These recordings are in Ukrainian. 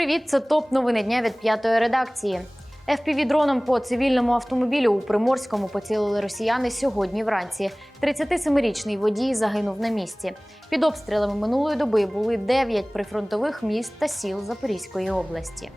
Привіт, це топ новини дня від п'ятої редакції. FPV-дроном по цивільному автомобілю у Приморському поцілили росіяни сьогодні вранці. 37-річний водій загинув на місці. Під обстрілами минулої доби були 9 прифронтових міст та сіл Запорізької області.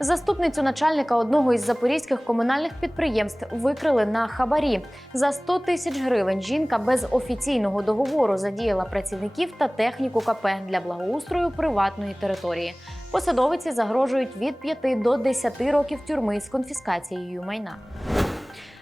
Заступницю начальника одного із запорізьких комунальних підприємств викрили на хабарі. За 100 тисяч гривень жінка без офіційного договору задіяла працівників та техніку КП для благоустрою приватної території. Посадовиці загрожують від 5 до 10 років тюрми з конфіскацією майна.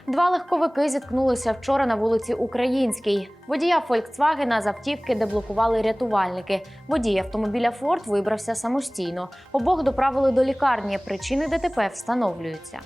Два легковики зіткнулися вчора на вулиці Українській. Водія Фольксвагена з автівки деблокували рятувальники. Водій автомобіля Форд вибрався самостійно. Обох доправили до лікарні. Причини ДТП встановлюються.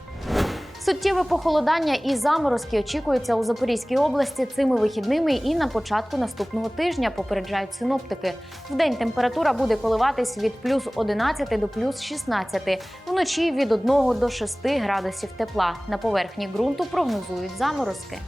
Суттєве похолодання і заморозки очікуються у Запорізькій області цими вихідними і на початку наступного тижня, попереджають синоптики. Вдень температура буде коливатись від плюс 11 до плюс 16, вночі від 1 до 6 градусів тепла. На поверхні ґрунту прогнозують заморозки.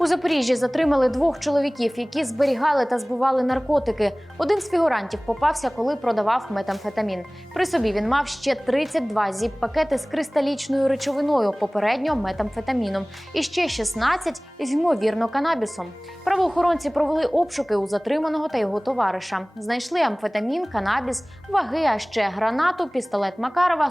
У Запоріжжі затримали двох чоловіків, які зберігали та збували наркотики. Один з фігурантів попався, коли продавав метамфетамін. При собі він мав ще 32 зіп-пакети з кристалічною речовиною, попередньо метамфетаміном, і ще 16 з ймовірно канабісом. Правоохоронці провели обшуки у затриманого та його товариша. Знайшли амфетамін, канабіс, ваги, а ще гранату, пістолет Макарова,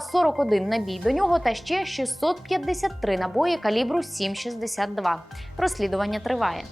41 набій до нього та ще 653 набої калібру 7,62. Розслідування триває.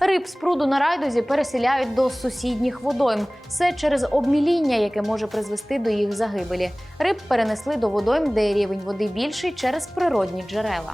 Риб з пруду на райдузі переселяють до сусідніх водойм. Все через обміління, яке може призвести до їх загибелі. Риб перенесли до водойм, де рівень води більший через природні джерела.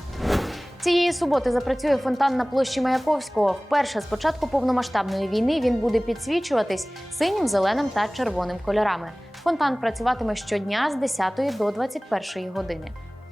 Цієї суботи запрацює фонтан на площі Маяковського. Вперше з початку повномасштабної війни він буде підсвічуватись синім, зеленим та червоним кольорами. Фонтан працюватиме щодня з 10 до 21 години.